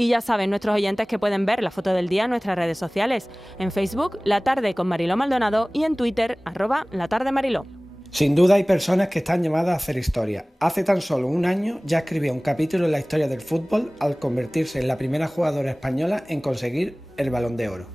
Y ya saben nuestros oyentes que pueden ver la foto del día en nuestras redes sociales, en Facebook, La Tarde con Mariló Maldonado y en Twitter, arroba La Tarde Mariló. Sin duda hay personas que están llamadas a hacer historia. Hace tan solo un año ya escribió un capítulo en la historia del fútbol al convertirse en la primera jugadora española en conseguir el balón de oro.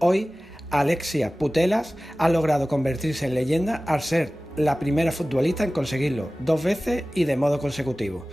Hoy, Alexia Putelas ha logrado convertirse en leyenda al ser la primera futbolista en conseguirlo dos veces y de modo consecutivo.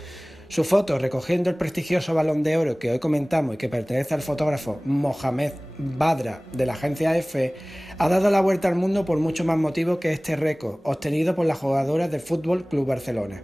Su foto recogiendo el prestigioso balón de oro que hoy comentamos y que pertenece al fotógrafo Mohamed Badra de la agencia EFE ha dado la vuelta al mundo por mucho más motivos que este récord obtenido por las jugadoras del Fútbol Club Barcelona.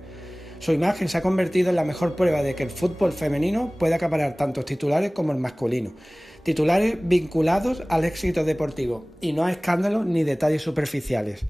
Su imagen se ha convertido en la mejor prueba de que el fútbol femenino puede acaparar tantos titulares como el masculino. Titulares vinculados al éxito deportivo y no a escándalos ni detalles superficiales.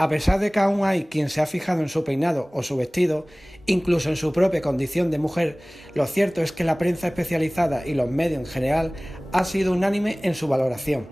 A pesar de que aún hay quien se ha fijado en su peinado o su vestido, incluso en su propia condición de mujer, lo cierto es que la prensa especializada y los medios en general ha sido unánime en su valoración.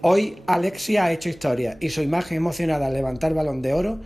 Hoy Alexia ha hecho historia y su imagen emocionada al levantar balón de oro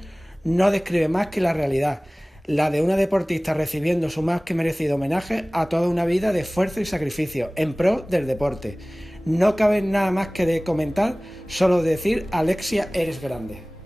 no describe más que la realidad, la de una deportista recibiendo su más que merecido homenaje a toda una vida de esfuerzo y sacrificio en pro del deporte. No cabe nada más que de comentar, solo decir Alexia eres grande.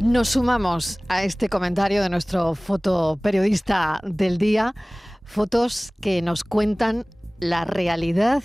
Nos sumamos a este comentario de nuestro fotoperiodista del día, fotos que nos cuentan la realidad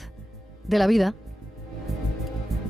de la vida.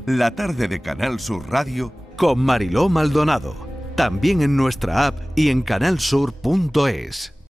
La tarde de Canal Sur Radio con Mariló Maldonado, también en nuestra app y en canalsur.es.